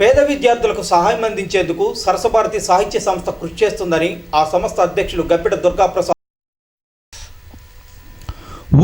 పేద విద్యార్థులకు సహాయం అందించేందుకు సరసభారతి సాహిత్య సంస్థ కృషి చేస్తుందని ఆ సంస్థ అధ్యక్షులు గప్పిట దుర్గాప్రసాద్.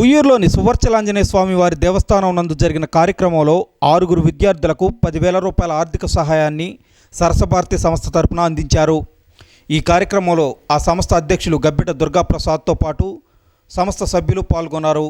ఉయ్యూరులోని సువర్చలాంజనేయ స్వామి వారి దేవస్థానం నందు జరిగిన కార్యక్రమంలో ఆరుగురు విద్యార్థులకు పదివేల రూపాయల ఆర్థిక సహాయాన్ని సరసభారతి సంస్థ తరపున అందించారు. ఈ కార్యక్రమంలో ఆ సంస్థ అధ్యక్షులు గబ్బిట దుర్గాప్రసాద్తో పాటు సంస్థ సభ్యులు పాల్గొన్నారు.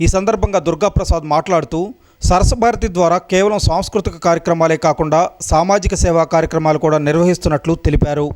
ఈ సందర్భంగా దుర్గాప్రసాద్ మాట్లాడుతూ సరసభారతి ద్వారా కేవలం సాంస్కృతిక కార్యక్రమాలే కాకుండా సామాజిక సేవా కార్యక్రమాలు కూడా నిర్వహిస్తున్నట్లు తెలిపారు.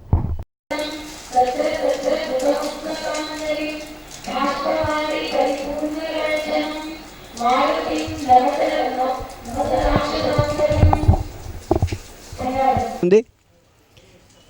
ఉంది.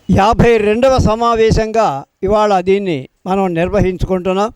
యాభై రెండవ సమావేశంగా ఇవాళ దీన్ని మనం నిర్వహించుకుంటున్నాం.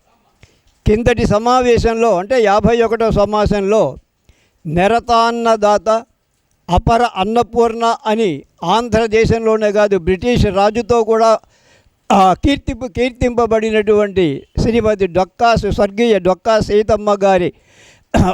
కిందటి సమావేశంలో అంటే యాభై ఒకటవ సమావేశంలో నెరతాన్నదాత అపర అన్నపూర్ణ అని ఆంధ్రదేశంలోనే కాదు బ్రిటిష్ రాజుతో కూడా కీర్తింపు కీర్తింపబడినటువంటి శ్రీమతి డొక్కా స్వర్గీయ డొక్కా సీతమ్మ గారి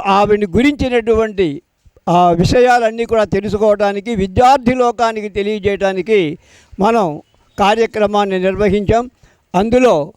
ఆవిడ గురించినటువంటి ఆ విషయాలన్నీ కూడా తెలుసుకోవడానికి విద్యార్థి లోకానికి తెలియజేయడానికి మనం కార్యక్రమాన్ని నిర్వహించాం. అందులో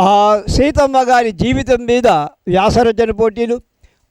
ఆ సీతమ్మ గారి జీవితం మీద వ్యాసరచన పోటీలు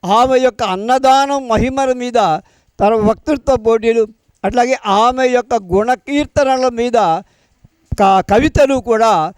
ఆమె యొక్క అన్నదానం మహిమల మీద తన వక్తృత్వ పోటీలు అట్లాగే ఆమె యొక్క గుణకీర్తనల మీద కవితలు కూడా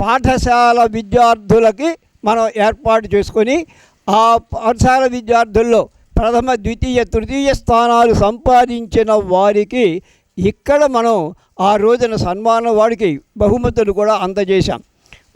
పాఠశాల విద్యార్థులకి మనం ఏర్పాటు చేసుకొని ఆ పాఠశాల విద్యార్థుల్లో ప్రథమ ద్వితీయ తృతీయ స్థానాలు సంపాదించిన వారికి ఇక్కడ మనం ఆ రోజున సన్మానం వాడికి బహుమతులు కూడా అందజేశాం.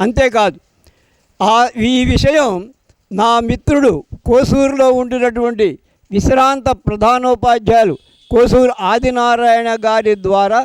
అంతేకాదు ఆ ఈ విషయం నా మిత్రుడు కోసూరులో ఉండినటువంటి విశ్రాంత ప్రధానోపాధ్యాయులు కోసూరు ఆదినారాయణ గారి ద్వారా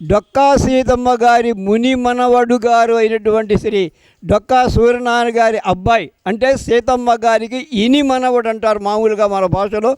డొక్కా సీతమ్మ గారి ముని మనవడు గారు అయినటువంటి శ్రీ డొక్కా సూర్యనారాయణ గారి అబ్బాయి అంటే సీతమ్మ గారికి ఇని మనవడు అంటారు మామూలుగా మన భాషలో.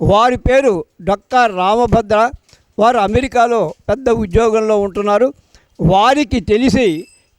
వారి పేరు డొక్కా రామభద్ర. వారు అమెరికాలో పెద్ద ఉద్యోగంలో ఉంటున్నారు. వారికి తెలిసి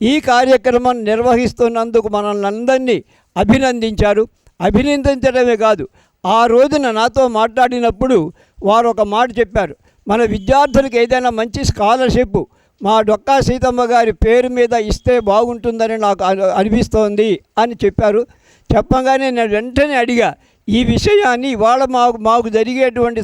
ఈ కార్యక్రమం నిర్వహిస్తున్నందుకు మనల్ని అందరినీ అభినందించారు. అభినందించడమే కాదు ఆ రోజున నాతో మాట్లాడినప్పుడు వారు ఒక మాట చెప్పారు. మన విద్యార్థులకు ఏదైనా మంచి స్కాలర్షిప్ మా డొక్కా సీతమ్మ గారి పేరు మీద ఇస్తే బాగుంటుందని నాకు అనిపిస్తోంది అని చెప్పారు. చెప్పగానే నేను వెంటనే అడిగా ఈ విషయాన్ని ఇవాళ మాకు మాకు జరిగేటువంటి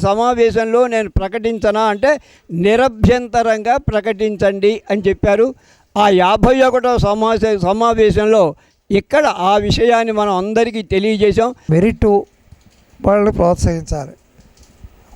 సమావేశంలో నేను ప్రకటించనా? అంటే నిరభ్యంతరంగా ప్రకటించండి అని చెప్పారు. ఆ యాభై ఒకటో సమావేశ సమావేశంలో ఇక్కడ ఆ విషయాన్ని మనం అందరికీ తెలియజేశాం. మెరిట్ వాళ్ళని ప్రోత్సహించాలి.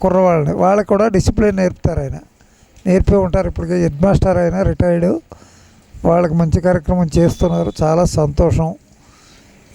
కుర్రవాళ్ళని వాళ్ళకి కూడా డిసిప్లిన్ నేర్పుతారు ఆయన. నేర్పి ఉంటారు ఇప్పటికే. హెడ్ మాస్టర్ అయినా రిటైర్డ్ వాళ్ళకి మంచి కార్యక్రమం చేస్తున్నారు. చాలా సంతోషం.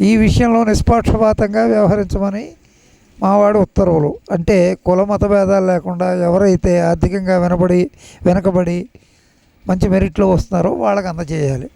ఈ విషయంలో నిష్పక్షపాతంగా వ్యవహరించమని మావాడు ఉత్తర్వులు. అంటే కుల మత భేదాలు లేకుండా ఎవరైతే ఆర్థికంగా వెనబడి వెనకబడి మంచి మెరిట్లో వస్తున్నారో వాళ్ళకి అందజేయాలి.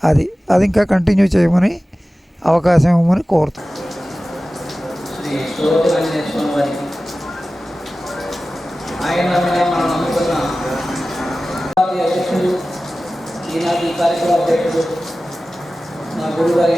అది అది ఇంకా కంటిన్యూ చేయమని అవకాశం ఇవ్వమని కోరుతాం ఆయన మనం నమ్ముకున్న అధ్యక్షుడు ఈనాటి కార్యక్రమ అధ్యక్షుడు నా గురువు గారు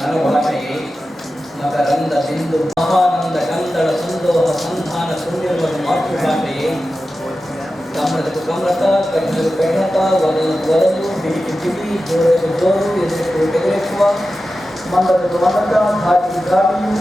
ಅನುಗುಣಮಯೇ ಮಕರಂದ ಸಿಂಧು ಮಹಾನಂದ ಗಂಧಳ ಸಂದೋಹ ಸಂಧಾನ ಶೂನ್ಯರ್ವ ಮಾತೃಭಾಷೆಯೇ ಕಮೃತ ಕಮೃತ ಕಣ್ಣು ಕಣ್ಣತ ಒಲದು ಒಲದು ಬಿಗಿ ಬಿಗಿ ಜೋರದು ಜೋರು ಎದುರಿಟ್ಟು ಬೆದರಿಸುವ ಮಂದದು ಮಂದ ಧಾಟಿ ಧಾಟಿಯು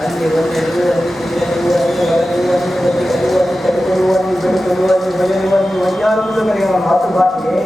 ಅಲ್ಲಿ ಒಂದೆರಡು ಅಲ್ಲಿ ತಿಳಿಯಲು ಅಲ್ಲಿ ಒಲಲು ಅಲ್ಲಿ ಒಲ್ಲಿ ಕಲಿಯುವ ಅಲ್ಲಿ ಕಲಿಕೊಳ್ಳುವ ಅಲ್ಲಿ ಬೆಳಕಲು ಅಲ್ಲಿ ಬಯಲುವ ಅಲ್ಲಿ ವೈಯಾರುವುದು ಕರೆಯುವ ಮಾತೃಭಾಷೆಯೇ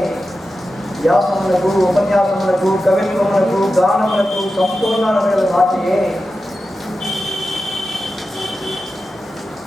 వ్యాసములకు ఉపన్యాసములకు కవిత్వములకు గానములకు సంపూర్ణ భాషయే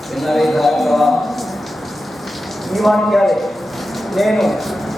విన్నారే ధారణ ఈ వాక్యాలే. నేను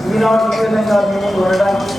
ఈనాడు ఈ విధంగా మీ ముందు ఉండడానికి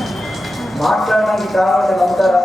మాట్లాడడానికి కారణం నమ్ముతారా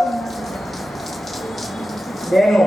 నేను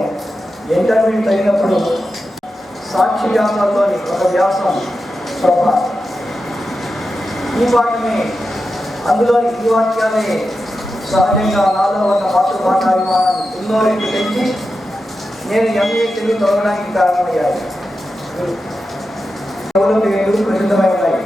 ఇంటర్వ్యూ తగినప్పుడు సాక్షి వ్యాసంలోని ఒక వ్యాసం ప్రభ. ఈ వాటిని అందులో ఈ వాక్యాన్ని సహజంగా నాలో ఉన్న మాతృభాషాభిమానాన్ని ఎన్నో రెట్లు పెంచి నేను ఎంఏ తెలుగు చదవడానికి కారణమయ్యాను. ఎవరు ప్రసిద్ధమై ఉన్నాయి.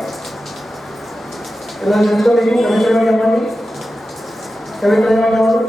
ఇలా ఎంతో మీకు కవిత్రమే చెప్పండి కవిత్రమే ఎవరు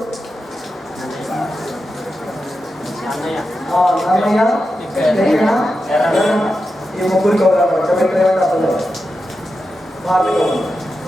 నన్నయ్య? ఈ ముగ్గురు కవులు అన్నారు అసలు భారత కవులు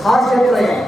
హాస్యత్రయం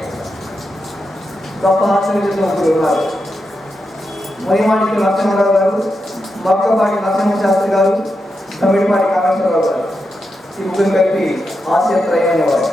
గొప్ప హాస్యం చేసిన ఉన్నారు మొయ్యమాటికి నరసింహరావు గారు మొక్కపాటి నరసింహ శాస్త్రి గారు తమిడిపాటి కామేశ్వరరావు గారు. ఈ ముగ్గురు కలిపి హాస్యత్రయం అనేవారు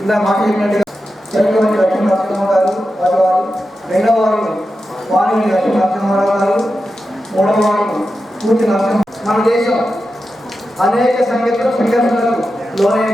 ఇలా మాట చెప్పినట్టుగా చెరుకమంది లక్ష్మీ నరసింహ గారు వారి వారు రెండవ వారు వాణి లక్ష్మీ నరసింహారావు గారు మూడవ వారు పూర్తి నరసింహ మన దేశం అనేక సంగీత సంఘటనలకు లోనైన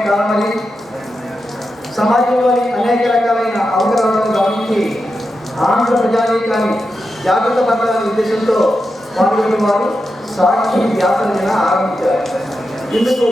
ఉద్దేశంతో పాల్గొన్న వారు సాక్షి వ్యాసన ఆరంభించారు. ఇందుకు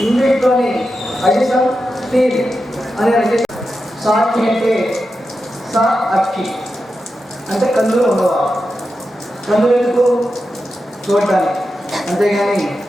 ఇంగ్లీష్లోని అడిసన్ స్టీల్ అనే రచన సాక్షి అంటే సా అక్షి. అంటే కందులు ఉన్నవారు. కందులు ఎందుకు చూడటానికి? అంతేగాని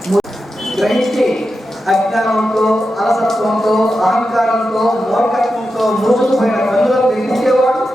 గ్రహించి అజ్ఞానంతో అలసత్వంతో అహంకారంతో మూర్ఖత్వంతో మూసుకుపోయిన కన్నులను గ్రహించేవాడు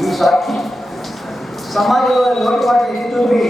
ఈ సాక్షి. సమాజంలో లోటుపాటు ఎత్తి చూపి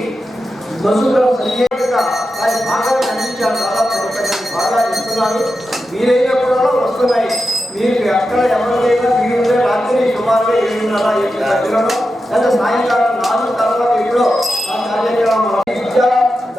దోషులను సరిగ్గా వారి భాగాన్ని అందించారు దాదాపు బాగా ఇస్తున్నారు మీరైనా కూడా వస్తున్నాయి. మీరు ఎక్కడ ఎవరు లేదా మీరు రాత్రి సుమారు ఏడున్నర ఎనిమిది గంటలలో లేదా సాయంకాలం నాలుగు తర్వాత ఎప్పుడో ఆ కార్యక్రమం విద్య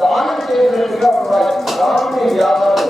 దానం చేసినట్టుగా ఉండాలి దానం వ్యాపారం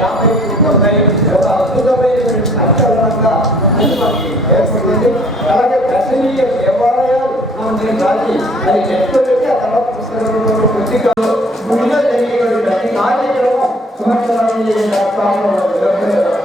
యాభై ఉన్నాయి ఒక అద్భుతమైనటువంటి సంచలనంగా అది మనకి ఏర్పడుతుంది అలాగే దర్శనీయ దేవాలయాలు మనం రాసి అది చెప్పుకోలేక ఆ తర్వాత పుస్తకంలో పుస్తకాలు గుడిలో జరిగేటువంటి అన్ని కార్యక్రమం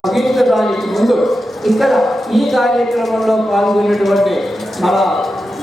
ముగించడానికి ముందు ఇక్కడ ఈ కార్యక్రమంలో పాల్గొన్నటువంటి మన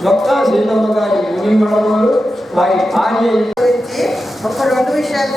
డొక్కా సీతమ్మ గారి మునిమడములు వారి భార్య గురించి ఒక రెండు విషయాలు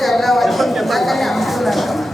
ఇందాకనే అనుకున్నాను కానీ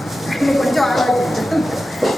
కొంచెం ఆలోచించాను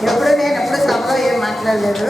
ఎప్పుడు నేను ఎప్పుడు సభలో ఏం మాట్లాడలేదు.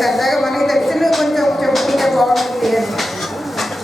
సరదాగా మనకి తెలిసిన కొంచెం చెప్పుకుంటే బాగుంటుంది అని.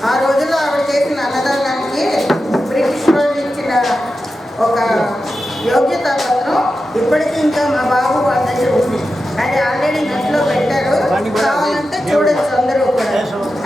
ఆ రోజుల్లో ఆవిడ చేసిన అన్నదానానికి బ్రిటిష్ వాళ్ళు ఇచ్చిన ఒక యోగ్యతా పత్రం ఇప్పటికీ ఇంకా మా బాబు వాళ్ళ దగ్గర ఉంది. అది ఆల్రెడీ నెట్లో పెట్టారు. కావాలంటే చూడొచ్చు అందరూ కూడా.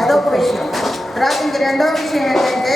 అదొక విషయం. తర్వాత ఇంక రెండో విషయం ఏంటంటే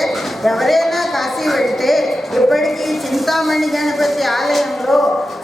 ఎవరైనా కాశీ వెళ్తే చింతామణి గణపతి ఆలయంలో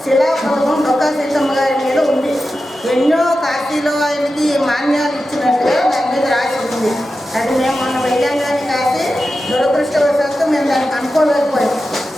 శిలాపూర్వం దొక్కసీతమ్మ గారి మీద ఉంది. ఎన్నో కాశీలో ఆయనకి మాన్యాలు ఇచ్చినట్టుగా దాని మీద రాసి ఉంది. అది మేము మొన్న వెళ్ళాం కానీ కాశీ దురదృష్టవశాత్తు మేము దానికి అనుకోలేకపోయాం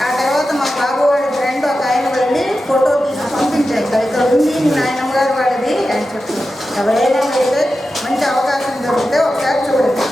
ఆ తర్వాత మా బాబు వాడి ఫ్రెండ్ ఒక ఆయన వెళ్ళి ఫోటో తీసి పంపించారు. ఇక్కడ ఉంది నాయనమ్మ గారు వాడిది అని చెప్పి. ఎవరైనా వెళ్తే మంచి అవకాశం దొరికితే ఒకసారి చూడండి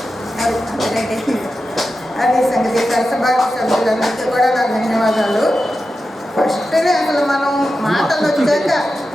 అది సంగతి. సరసభాగ నా ధన్యవాదాలు ఫస్ట్నే అసలు మనం మాటలు వచ్చాక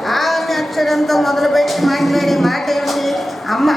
ఆ అనే అక్షరంతో మొదలుపెట్టి మాట్లాడే మాట ఏమిటి? అమ్మ.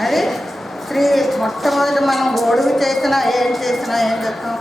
అది శ్రీ మొట్టమొదటి మనం గొడుగు చేసినా ఏం చేసినా ఏం చెప్తాం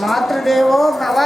మాతృదేవో భవ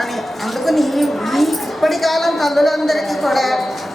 అని. అందుకని ఈ ఇప్పటికాలం ఇప్పటి కాలం తల్లులందరికీ కూడా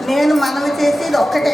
నేను మనవి చేసి ఇది ఒక్కటే.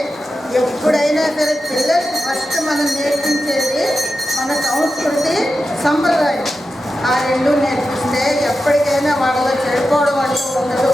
ఎప్పుడైనా సరే పిల్లలకి ఫస్ట్ మనం నేర్పించేది మన సంస్కృతి సంప్రదాయం. ఆ రెండు నేర్పిస్తే ఎప్పటికైనా వాళ్ళలో చెడిపోవడం అంటూ ఉండదు.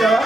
시작.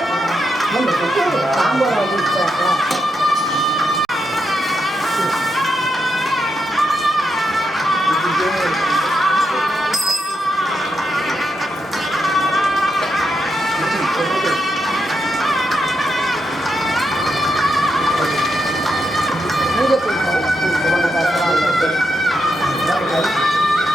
한번 하고 있잖아.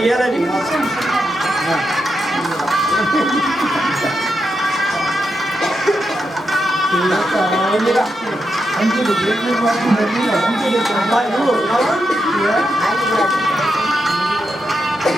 తీయాలని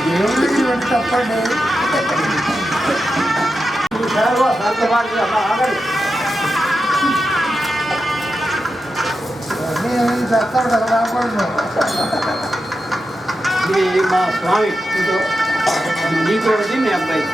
దేవుడికి వెంట తప్పండి చేస్తాడు రాకూడదు. ఇది మా స్వామి నీకు ఒకటి మీ అబ్బాయి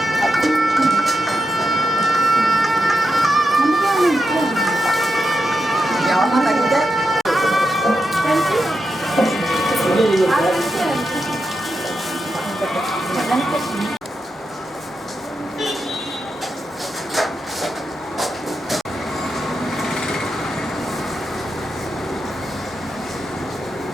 ఎవరన్నా తగ్గితే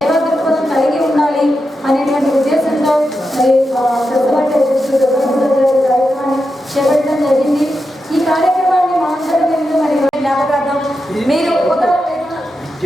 సేవా దృక్పథం కలిగి ఉండాలి అనేటువంటి ఉద్దేశంతో మరి ఆ, ప్రతిభట అధ్యక్షులు గౌరవ గారి కార్యక్రమాన్ని చేపట్టడం జరిగింది ఈ కార్యక్రమాన్ని మాట్లాడడం ఎందుకు మరి జ్ఞాపకార్థం మీరు ఒక విద్యార్థులు రాసినట్టుగా రాసి చెప్పండి మాట చెప్పడం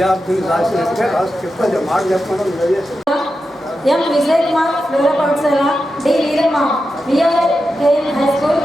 ఎం విజయ్ కుమార్ ఫ్లోరా పాఠశాల D Veeramma VR KM high school.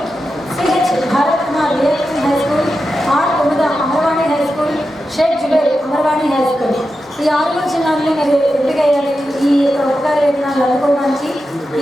CH Bharat Kumar VSM high school. R Kumuda Amarvani high school. Sheikh Zubair Amarvani high school. ఈ ఆరుగురు చిన్నారులు మీరు ఎంపికయ్యాలి ఈ ఉపకార వేతనాలు అందుకోవడానికి.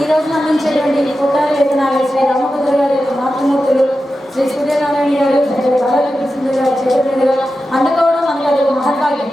ఈ రోజున అందించేటువంటి ఉపకార వేతనాలు శ్రీ రామభద్ర గారి యొక్క మాతృమూర్తులు శ్రీ సూర్యనారాయణ గారు శ్రీ బాలకృష్ణ గారి చేతుల మీదుగా అందుకోవడం మనకు అది ఒక మహత్వాగ్యం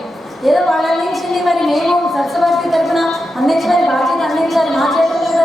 ఏదో వాళ్ళు అందించింది మరి మేము సరస్వతి తరఫున అందించమని బాధ్యత అందించాలి. మా చేతుల మీద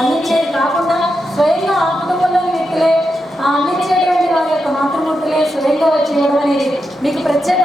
అందించేది కాకుండా స్వయంగా ఆ కుటుంబంలోని వ్యక్తులే ఆ అందించేటువంటి వారి యొక్క మాతృమూర్తులే స్వయంగా వచ్చి ఇవ్వడం అనేది మీకు ప్రత్యేక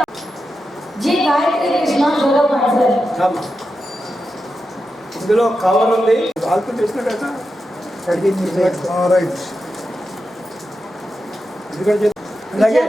జి గాయత్రి కృష్ణ గౌరవ ఇందులో కవర్ ఉంది. వాళ్ళతో ఎందుకంటే అలాగే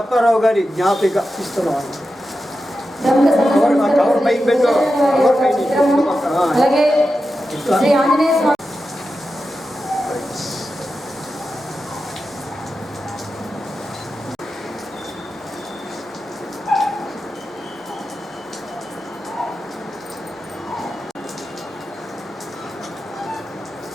అప్పారావు గారి జ్ఞాపిక ఇస్తున్నాం అలాగే శ్రీ ఆంజనేయ స్వామి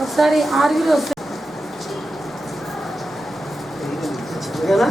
ఒకసారి ఆరుగురు వస్తారు ఓకేనా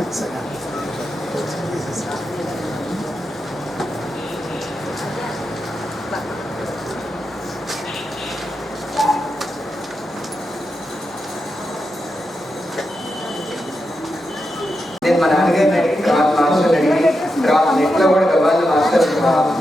నేను మా నాన్నగారిని అడిగి తర్వాత మాస్టర్ని అడిగి తర్వాత నెట్లో కూడా గబాల్ మాస్టర్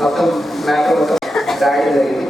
మొత్తం మ్యాటర్ మొత్తం రాయడం జరిగింది.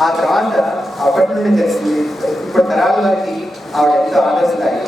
ఆ తర్వాత అప్పటి నుండి తెలిసింది ఇప్పుడు తరాల వారికి ఆవిడ ఎంతో ఆదర్శదాయి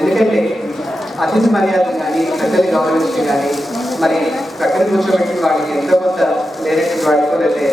ఎందుకంటే అతిథి మర్యాదలు కానీ పెద్దలు గౌరవించి కానీ మరి ప్రకృతి కూర్చోబెట్టి వాళ్ళకి ఎంతో కొంత లేనటువంటి వాళ్ళకో లేకపోతే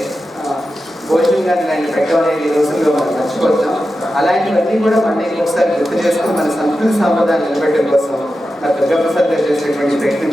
భోజనం కానీ ఇలాంటి పెట్టడం ఈ రోజుల్లో మనం మర్చిపోతున్నాం అలాంటివన్నీ కూడా మళ్ళీ ఒకసారి గుర్తు చేసుకుని మన సంస్కృతి సాంప్రదాయాలు నిలబెట్టడం కోసం నా దుర్గాప్రసాద్ గారు చేసినటువంటి ప్రయత్నం